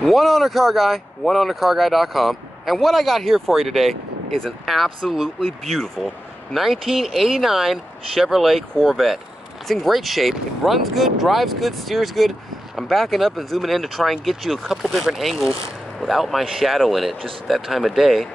One owner car guy, one owner car guy.com. And what I got here for you today is an absolutely beautiful 1989 Chevrolet Corvette. It's in great shape. It runs good, drives good, steers good. I'm backing up and zooming in to try and get you a couple different angles without my shadow in it, just at that time of day.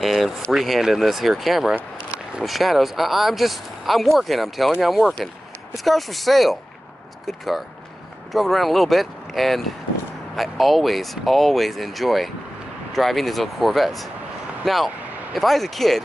And freehanding this here camera with shadows. I, am just, I'm working, I'm telling you, I'm working. This car's for sale. It's a good car. I drove it around a little bit and I always, always enjoy driving these little Corvettes. Now, if I was a kid,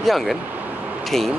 youngin, teen,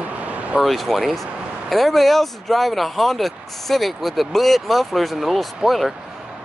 early 20s, and everybody else is driving a Honda Civic with the blit mufflers and the little spoiler,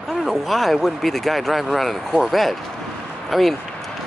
I don't know why I wouldn't be the guy driving around in a Corvette. I mean,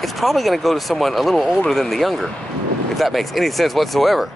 it's probably going to go to someone a little older than the younger, if that makes any sense whatsoever.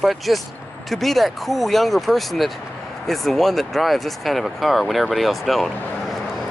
But just to be that cool younger person that is the one that drives this kind of a car when everybody else don't.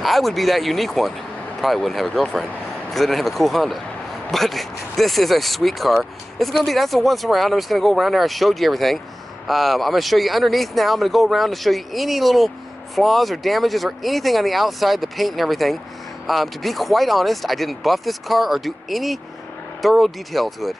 I would be that unique one. Probably wouldn't have a girlfriend because I didn't have a cool Honda. But this is a sweet car. It's gonna be, that's a once around. I'm just gonna go around there. I showed you everything. Um, I'm gonna show you underneath now. I'm gonna go around to show you any little flaws or damages or anything on the outside, the paint and everything. Um, to be quite honest, I didn't buff this car or do any thorough detail to it.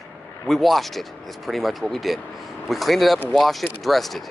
We washed it, is pretty much what we did. We cleaned it up, washed it, and dressed it.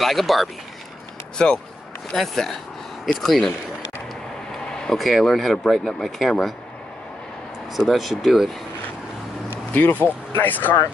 Like a Barbie. So, that's that. It's clean under here. Okay, I learned how to brighten up my camera. So that should do it. Beautiful, nice car.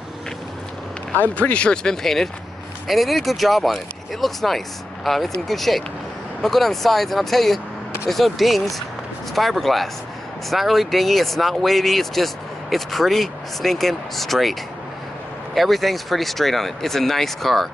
I'm pretty sure it's been painted, and they did a good job on it. It looks nice. Um, it's in good shape. I'll go down the sides, and I'll tell you, there's no dings. It's fiberglass. It's not really dingy. It's not wavy. It's just, it's pretty stinking straight. Everything's pretty straight on it. It's a nice car.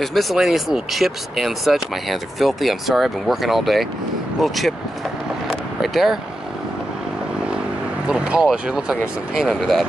There's miscellaneous little chips and such. My hands are filthy. I'm sorry. I've been working all day. Little chip right there. Little polish. It looks like there's some paint under that.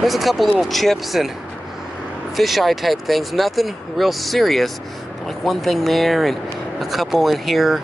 There's a couple little chips and fisheye type things. Nothing real serious. But Like one thing there and a couple in here.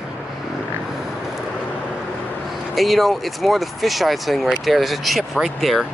And you know, it's more the fisheye thing right there. There's a chip right there.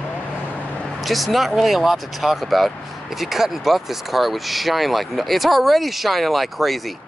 Just not really a lot to talk about. If you cut and buff this car, it would shine like no. It's already shining like crazy.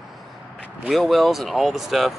Wheel wells and all the stuff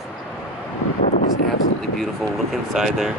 is absolutely beautiful. Look inside there.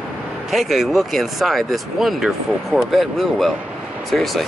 Take a look inside this wonderful Corvette wheel well. Seriously.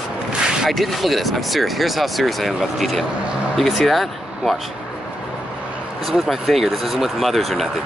I didn't look at this. I'm serious. Here's how serious I am about the detail. You can see that? Watch. This is with my finger. This isn't with mothers or nothing.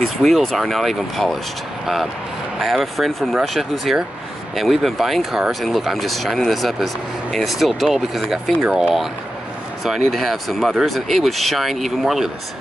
These wheels are not even polished. Um, I have a friend from Russia who's here, and we've been buying cars. And look, I'm just shining this up as, and it's still dull because I got finger oil on. it. So I need to have some mothers, and it would shine even more. Look this.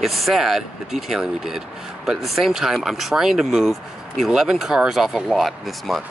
It's sad the detailing we did, but at the same time, I'm trying to move 11 cars off a lot this month,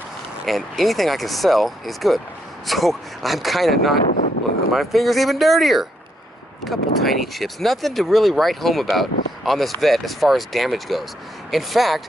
and anything I can sell is good. So I'm kind of not. My finger's even dirtier. A couple tiny chips, nothing to really write home about on this Vette as far as damage goes. In fact,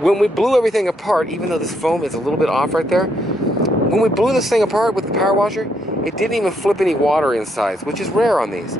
when we blew everything apart, even though this foam is a little bit off right there, when we blew this thing apart with the power washer, it didn't even flip any water inside, which is rare on these.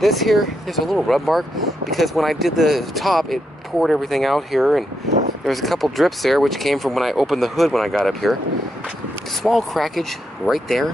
This here, there's a little rub mark because when I did the top, it poured everything out here and there was a couple drips there which came from when I opened the hood when I got up here. Small crackage right there.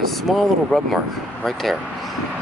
A small little rub mark right there.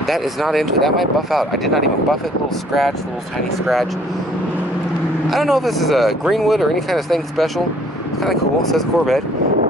That is not into it. That might buff out. I did not even buff it. Little scratch, little tiny scratch. I don't know if this is a Greenwood or any kind of thing special. It's kind of cool. It says Corvette.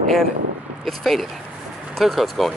And it's faded. Clear coat's going.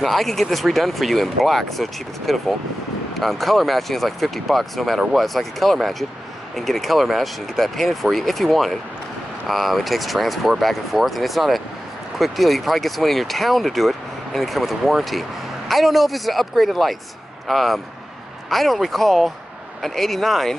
Now I could get this redone for you in black, so cheap it's pitiful. Um, color matching is like 50 bucks no matter what. So I could color match it and get a color match and get that painted for you if you wanted. Um, it takes transport back and forth, and it's not a quick deal. You probably get someone in your town to do it, and it come with a warranty. I don't know if it's an upgraded lights. Um, I don't recall an 89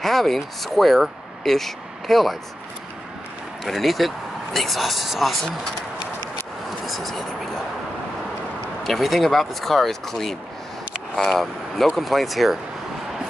having square-ish taillights. Underneath it, the exhaust is awesome. This is it. There we go. Everything about this car is clean. Um, no complaints here.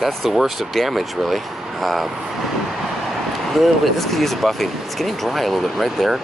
That's the worst of damage, really. Um, a little bit. This could use a buffing. It's getting dry a little bit right there.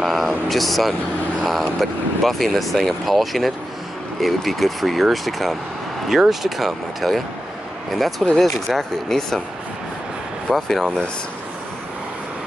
Um, just sun. Uh, but buffing this thing and polishing it, it would be good for years to come. Years to come, I tell you. And that's what it is exactly. It needs some buffing on this.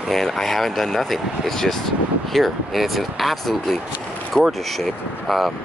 And I haven't done nothing. It's just here. And it's in absolutely gorgeous shape. Um,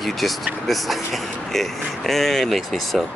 you just, this, it makes me so,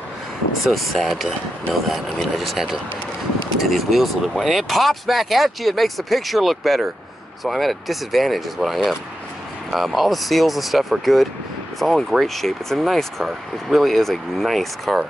so sad to know that. I mean, I just had to do these wheels a little bit more. And it pops back at you. It makes the picture look better. So I'm at a disadvantage is what I am. Um, all the seals and stuff are good. It's all in great shape. It's a nice car. It really is a nice car.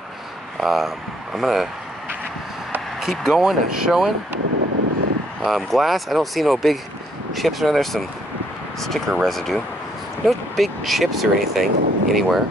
Uh, I'm to keep going and showing. Um, glass, I don't see no big chips around there. Some sticker residue. No big chips or anything anywhere.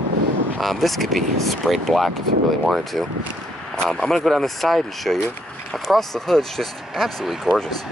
Um, this could be sprayed black if you really wanted to. Um, I'm going to go down the side and show you. Across the hood's just absolutely gorgeous.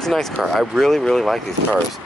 It's a nice car. I really, really like these cars.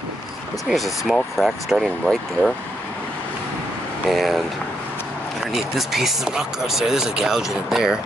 Looks like there's a small crack starting right there. And underneath this piece of rock there, there's a gouge in it there.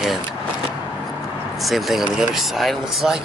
And same thing on the other side, it looks like.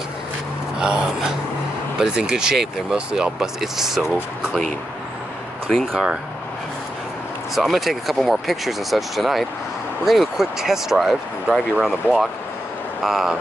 Um, but it's in good shape. They're mostly all busted. It's so clean. Clean car. So I'm gonna take a couple more pictures and such tonight. We're gonna do a quick test drive and drive you around the block. Um,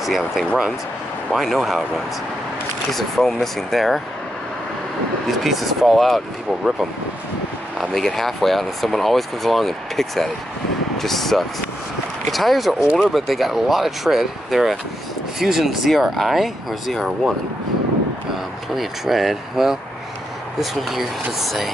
see how the thing runs. I know how it runs. Piece of foam missing there. These pieces fall out and people rip them. Um, they get halfway out and someone always comes along and picks at it. Just sucks. The tires are older, but they got a lot of tread. They're a Fuzion ZRI or ZR1. Um, plenty of tread. Well, this one here, let's say,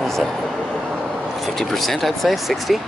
what is that? 50% I'd say, 60? The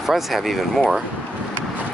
fronts have even more.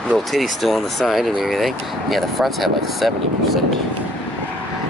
Little titty still on the side and everything. Yeah, the fronts have like 70%.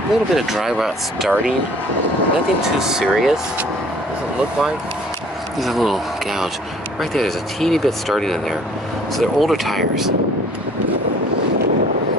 A little bit of dry rot starting. Nothing too serious. Doesn't look like. There's a little gouge. Right there, there's a teeny bit starting in there. So they're older tires.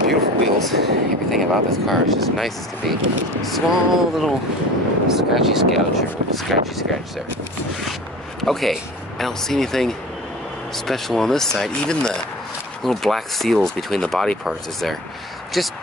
Beautiful wheels. Everything about this car is just nice as can be. Small little scratchy gouge. Scratchy scratch there. Okay, I don't see anything special on this side. Even the little black seals between the body parts is there. Just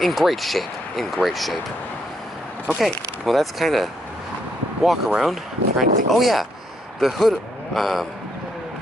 in great shape. In great shape. Okay, well that's kind of walk around. Trying to think. Oh yeah, the hood. Um,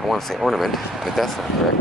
I want to say ornament, but that's not correct.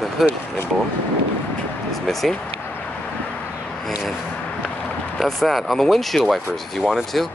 The hood emblem is missing. And that's that. On the windshield wipers, if you wanted to,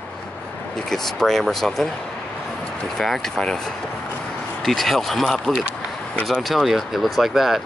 you could spray them or something. In fact, if I'd have detailed them up, look at, as I'm telling you, it looks like that.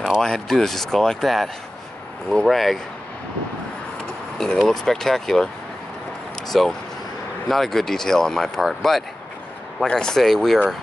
And all I had to do is just go like that, a little rag, and it'll look spectacular. So, not a good detail on my part, but like I say, we are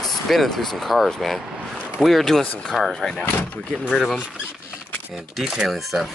spinning through some cars, man. We are doing some cars right now. We're getting rid of them and detailing stuff.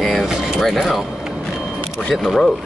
And right now, we're hitting the road.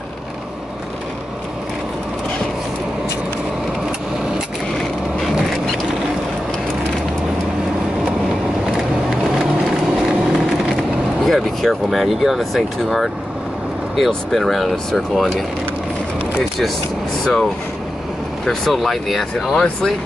Gotta be careful, man. You get on this thing too hard, it'll spin around in a circle on you. It's just so, they're so light in the acid. Honestly,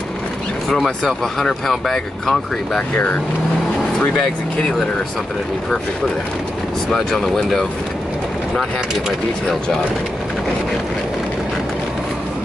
throw myself a 100 pound bag of concrete back there, three bags of kitty litter or something, it'd be perfect. Look at that. Smudge on the window. I'm not happy with my detail job.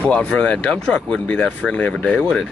Pull out front of that dump truck wouldn't be that friendly every day, would it?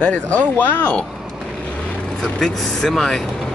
That is, oh wow. It's a big semi.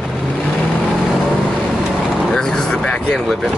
There goes the back end whipping.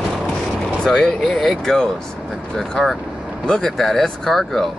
So it, it, it goes. The, the car, look at that, S-Cargo.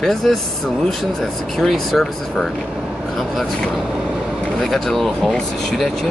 Business solutions and security services for complex firm. They got the little holes to shoot at you.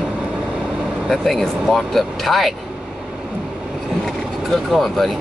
That thing is locked up tight. Good going, buddy.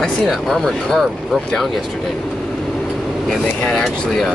I seen an armored car broke down yesterday, and they had actually a,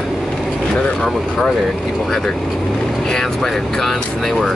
another armored car there, and people had their hands by their guns, and they were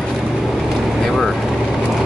they were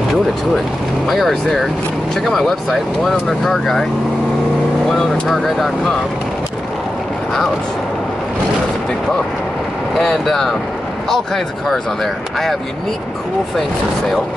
doing it to it. My yard's there. Check out my website, One Owner Car Guy, oneownercarguy.com. Ouch, that's a big bump. And um, all kinds of cars on there. I have unique, cool things for sale.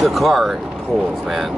The car pulls, man.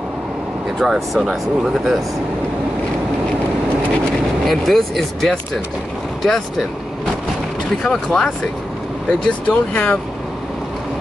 It drives so nice. Ooh, look at this. And this is destined, destined to become a classic. They just don't have,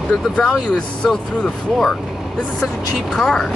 the, the value is so through the floor. This is such a cheap car.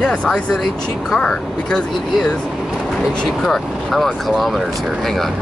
Yes, I said a cheap car because it is a cheap car. I'm on kilometers here. Hang on.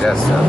Just uh,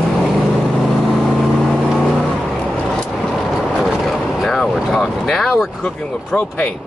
there we go. Now we're talking. Now we're cooking with propane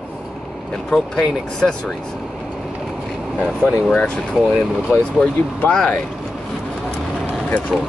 and propane accessories. Kind of funny. We're actually pulling into the place where you buy petrol.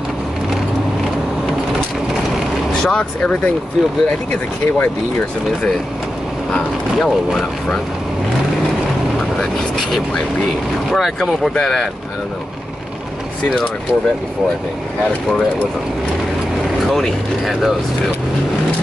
Shocks, everything feel good. I think it's a KYB or something. It's a uh, yellow one up front. Not that needs KYB. Where did I come up with that at? I don't know. Seen it on a Corvette before, I think. Had a Corvette with them. Coney had those too.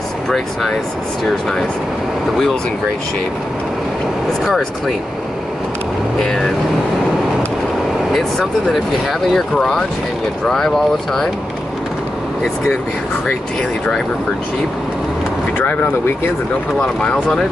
Nice, brakes nice, steers nice. The wheel's in great shape. This car is clean. And it's something that if you have in your garage and you drive all the time, it's going to be a great daily driver for cheap. If you drive it on the weekends and don't put a lot of miles on it,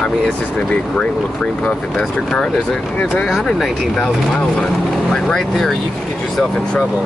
I mean, it's just going to be a great little cream puff investor car. There's a there's 119,000 miles on it. Like right there, you can get yourself in trouble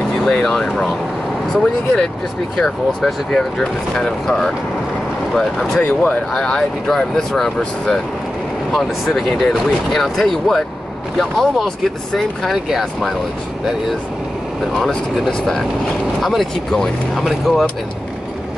if you laid on it wrong. So when you get it, just be careful, especially if you haven't driven this kind of a car. But I'm telling you what, I, I'd be driving this around versus a Honda Civic any day of the week. And I'll tell you what, you almost get the same kind of gas mileage. That is an honest to goodness fact. I'm gonna keep going. I'm gonna go up and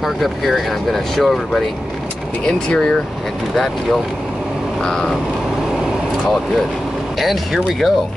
park up here and I'm gonna show everybody the interior and do that deal. Um, call it good. And here we go.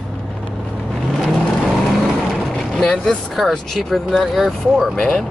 Man, this car is cheaper than that Air 4, man.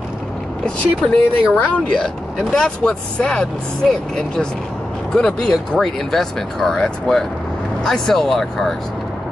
It's cheaper than anything around you. And that's what's sad and sick and just gonna be a great investment car. That's what I sell a lot of cars.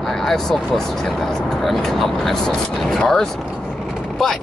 I, have sold close to 10,000 cars. I mean, come on, I've sold so many cars. But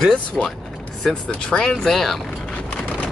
this one, since the Trans Am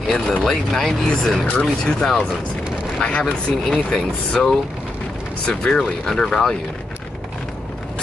in the late 90s and early 2000s, I haven't seen anything so severely undervalued.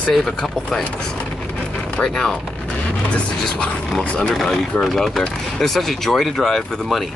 Save a couple things. Right now, this is just one of the most undervalued cars out there. It's such a joy to drive for the money.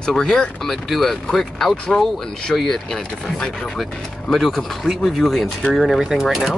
So we're here. I'm gonna do a quick outro and show you it in a different light real quick. I'm gonna do a complete review of the interior and everything right now.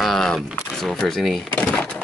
Um, so if there's any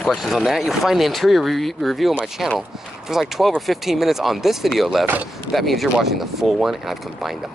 questions on that, you'll find the interior re review on my channel. If There's like 12 or 15 minutes on this video left. That means you're watching the full one and I've combined them.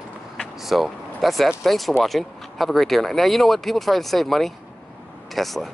So that's that. Thanks for watching. Have a great day. Now, you know what? People try to save money. Tesla.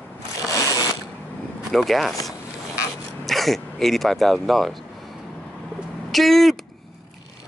No gas. $85,000. Cheap!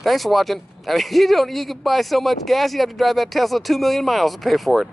Thanks for watching. I mean, you don't. You could buy so much gas, you'd have to drive that Tesla two million miles to pay for it.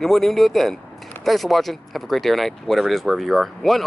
You wouldn't even do it then. Thanks for watching. Have a great day or night, whatever it is, wherever you are. One.